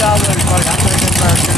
dollar. For American bird.